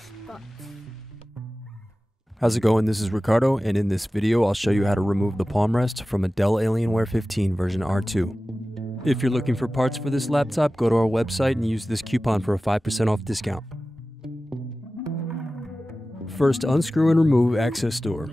Xbox. How's it going? This is Ricardo, and in this video I'll show you how to remove the palm rest from a Dell Alienware 15 version R2. If you're looking for parts for this laptop, go to our website and use this coupon for a 5% off discount. First, unscrew and remove access door.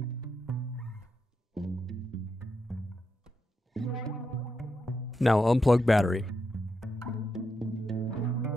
Now unplug battery.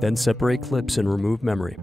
Then separate clips and remove memory.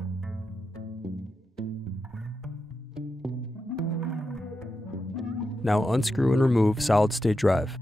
Now unscrew and remove solid state drive.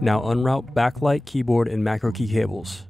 Now unroute backlight, keyboard, and macro key cables.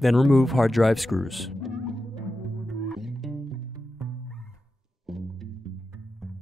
Then remove hard drive screws.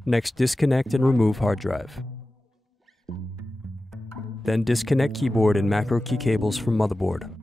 Next, disconnect and remove hard drive. Then disconnect keyboard and macro key cables from motherboard.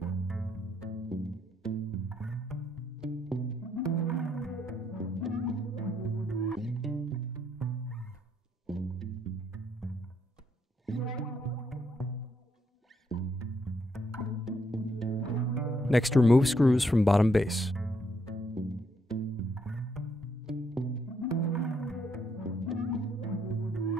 Next, remove screws from bottom base.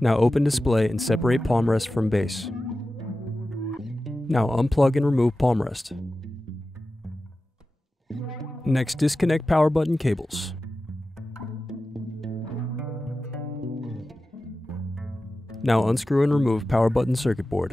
Now open display and separate palm rest from base. Now unplug and remove palm rest. Next, disconnect power button cables. Now unscrew and remove power button circuit board.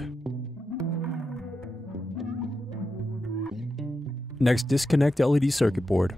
Next, disconnect LED circuit board.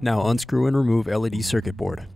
Now unscrew and remove LED circuit board.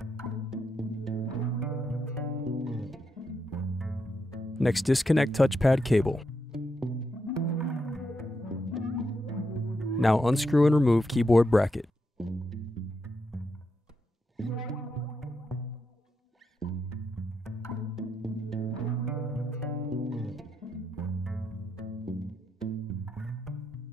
Next, disconnect touchpad cable. Now unscrew and remove keyboard bracket.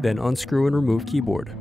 Then unscrew and remove keyboard.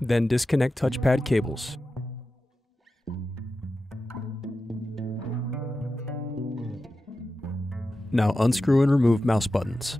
Then disconnect touchpad cables. Now unscrew and remove mouse buttons.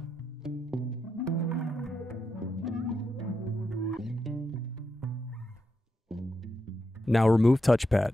Now remove touchpad.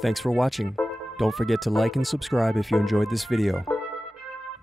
Thanks for watching. Don't forget to like and subscribe if you enjoyed this video.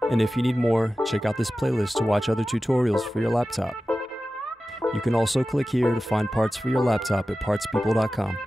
And if you need more, check out this playlist to watch other tutorials for your laptop. You can also click here to find parts for your laptop at partspeople.com.